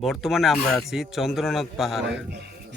বর্তমানে আমরা আছি চন্দ্রনাথ পাহাড়ের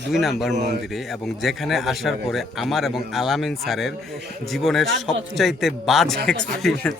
দুই নাম্বার মন্দিরে এবং যেখানে আসার পরে আমার এবং আলামিন স্যারের জীবনের সবচাইতে বাজ এক্সপিরিয়েন্স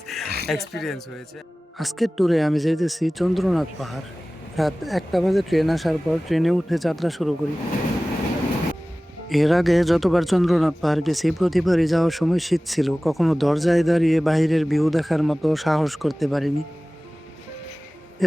এক্সপিরিয়েন্স হয়েছে। আজকের ট্যুরে আমি যাইতেছি চন্দ্রনাথ পাহাড়। রাত একটা বাজে ট্রেন আসার পর ট্রেনে উঠে যাত্রা শুরু করি। এর আগে যতবার চন্দ্রনাথ পাহাড় গেছি, প্রতিবারই যাওয়ার সময় শীত ছিল। কখনো দরজায় দাঁড়িয়ে বাইরের ভিউ দেখার মতো সাহস করতে পারিনি।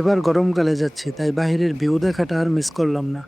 এবার গরমকালে যাচ্ছি, তাই বাইরের ভিউ দেখাটা আর মিস করলাম না।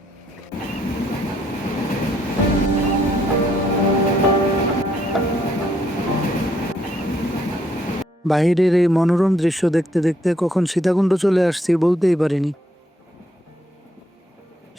বাইরের এই মনোরম দৃশ্য দেখতে দেখতে কখন সীতাকুণ্ড চলে আসছি বলতেই পারিনি।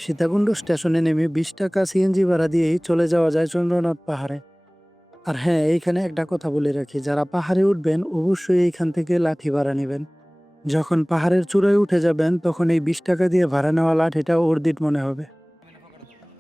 সীতাকুণ্ড স্টেশনে নেমে বিশ টাকা সিএনজি ভাড়া দিয়েই চলে যাওয়া যায় চন্দ্রনাথ পাহাড়ে। আর হ্যাঁ এইখানে একটা কথা বলে রাখি, যারা পাহাড়ে উঠবেন অবশ্যই এইখান থেকে লাঠি ভাড়া নেবেন। যখন পাহাড়ের চূড়ায় উঠে যাবেন, তখন এই বিশ টাকা দিয়ে ভাড়া নেওয়া লাঠ লাঠিটা অর্দিত মনে হবে।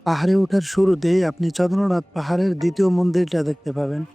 পাহাড়ে ওঠার শুরুতেই আপনি চন্দ্রনাথ পাহাড়ের দ্বিতীয় মন্দিরটা দেখতে পাবেন।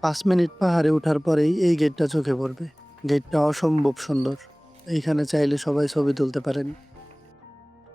পাঁচ মিনিট পাহাড়ে ওঠার পরেই এই গেটটা চোখে পড়বে। গেটটা অসম্ভব সুন্দর। এইখানে চাইলে সবাই ছবি তুলতে পারেন।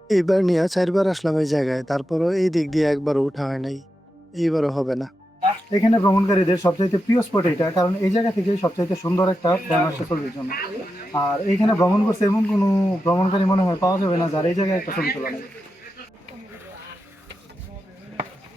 এইবার নিয়ে চারবার আসলাম এই জায়গায়, তারপরও এই দিক দিয়ে একবারও উঠা হয় নাই। এইবারও হবে না। এখানে ভ্রমণকারীদের সবচাইতে প্রিয় স্পট এটা কারণ এই জায়গা থেকে সবচাইতে সুন্দর একটা ফ্রেম আসছে ছবির জন্য। আর এইখানে ভ্রমণ করছে এমন কোনো ভ্রমণকারী মনে হয় পাওয়া যাবে না যার এই জায়গায় একটা ছবি তোলা নেই।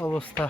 অবস্থা।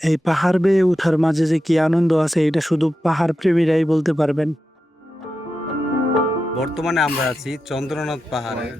এই পাহাড় বেয়ে উঠার মাঝে যে কি আনন্দ আছে এটা শুধু পাহাড় প্রেমীরাই বলতে পারবেন। বর্তমানে আমরা আছি চন্দ্রনাথ পাহাড়ের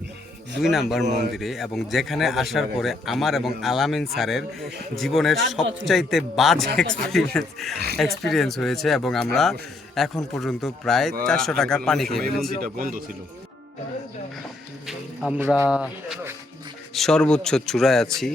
দুই নাম্বার মন্দিরে এবং যেখানে আসার পরে আমার এবং আলামিন স্যারের জীবনের সবচাইতে বাজ এক্সপিরিয়েন্স এক্সপিরিয়েন্স হয়েছে এবং আমরা এখন পর্যন্ত প্রায় চারশো টাকার পানি খেয়ে মন্দিরটা বন্ধ ছিল। আমরা সর্বোচ্চ চূড়ায় আছি।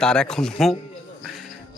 তার এখনও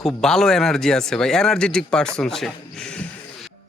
খুব ভালো এনার্জি আছে ভাই এনার্জেটিক পার্সন সে।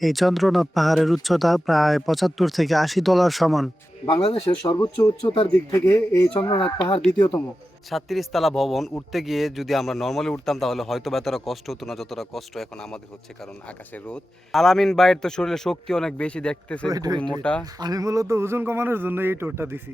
এই চন্দ্রনাথ পাহাড়ের উচ্চতা প্রায় পঁচাত্তর থেকে আশি তলার সমান। বাংলাদেশের সর্বোচ্চ উচ্চতার দিক থেকে এই চন্দ্রনাথ পাহাড় দ্বিতীয়তম। সাতত্রিশ তলা ভবন উঠতে গিয়ে যদি আমরা নর্মালি উঠতাম তাহলে হয়তো বা এতটা কষ্ট হতো না যতটা কষ্ট এখন আমাদের হচ্ছে কারণ আকাশের রোদ। আলামিন ভাইয়ের তো শরীরে শক্তি অনেক বেশি দেখতেছে খুবই. মোটা। আমি মূলত ওজন কমানোর জন্য এই ট্যুরটা দিছি।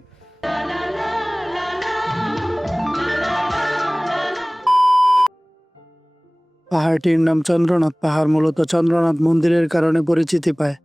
পাহাড়টির নাম চন্দ্রনাথ পাহাড়, মূলত চন্দ্রনাথ মন্দিরের কারণে পরিচিতি পায়।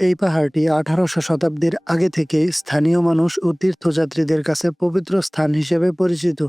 এই পাহাড়টি আঠারোশো শতাব্দীর আগে থেকে স্থানীয় মানুষ ও তীর্থযাত্রীদের কাছে পবিত্র স্থান হিসেবে পরিচিত।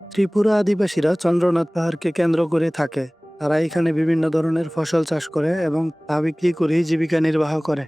ত্রিপুরা আদিবাসীরা চন্দ্রনাথ পাহাড়কে কেন্দ্র করে থাকে। তারা এখানে বিভিন্ন ধরনের ফসল চাষ করে এবং তা বিক্রি করেই জীবিকা নির্বাহ করে।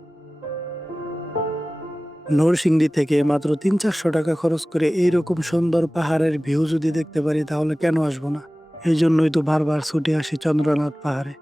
নরসিংদী থেকে মাত্র তিন চারশো টাকা খরচ করে এইরকম সুন্দর পাহাড়ের ভিউ যদি দেখতে পারি, তাহলে কেন আসব না? এই জন্যই তো বারবার ছুটে আসি চন্দ্রনাথ পাহাড়ে।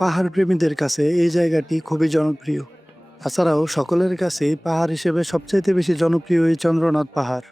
পাহাড় প্রেমীদের কাছে এই জায়গাটি খুবই জনপ্রিয়। তাছাড়াও সকলের কাছেই পাহাড় হিসেবে সবচাইতে বেশি জনপ্রিয় এই চন্দ্রনাথ পাহাড়।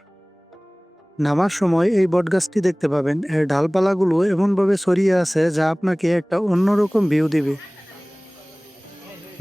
নামার সময় এই বটগাছটি দেখতে পাবেন, এর ডালপালাগুলো এমনভাবে ছড়িয়ে আছে যা আপনাকে একটা অন্যরকম ভিউ দিবে।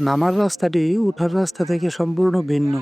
নামার রাস্তাটি উঠার রাস্তা থেকে সম্পূর্ণ ভিন্ন।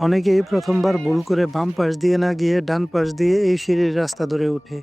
অনেকেই প্রথমবার ভুল করে বাম পাশ দিয়ে না গিয়ে ডান পাশ দিয়ে এই সিঁড়ির রাস্তা ধরে উঠে।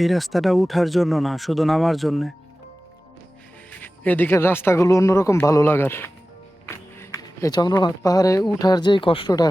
এই রাস্তাটা উঠার জন্য না, শুধু নামার জন্যে। এদিকের রাস্তাগুলো অন্যরকম ভালো লাগার। এই চন্দ্রনাথ পাহাড়ে উঠার যেই কষ্টটা,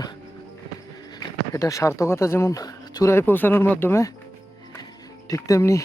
এটা সার্থকতা যেমন চূড়ায় পৌঁছানোর মাধ্যমে, ঠিক তেমনি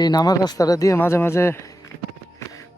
এই নামার রাস্তাটা দিয়ে মাঝে মাঝে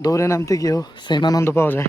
দৌড়ে নামতে গিয়েও সেম আনন্দ পাওয়া যায়।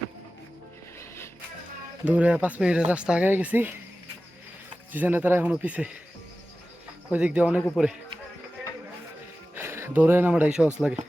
দৌড়ে পাঁচ মিনিটের রাস্তা আগে গেছি, যেখানে তারা এখনও পিছে। ওই দিক দিয়ে অনেক উপরে। দৌড়ে নামাটাই সহজ লাগে।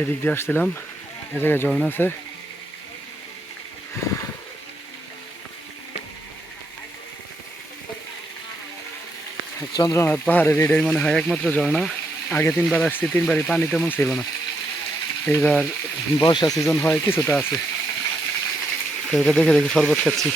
এদিক দিয়ে আসছিলাম, এ জায়গায় ঝর্ণা আছে। চন্দ্রনাথ পাহাড়ের এটাই মনে হয় একমাত্র ঝর্ণা। আগে তিনবার আসছি, তিনবারই পানি তেমন ছিল না। এইবার বর্ষা সিজন হয়, কিছুটা আছে। তো এটা দেখে দেখে শরবত খাচ্ছি।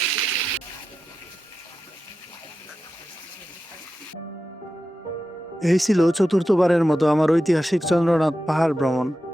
এই ছিল চতুর্থবারের মতো আমার ঐতিহাসিক চন্দ্রনাথ পাহাড় ভ্রমণ।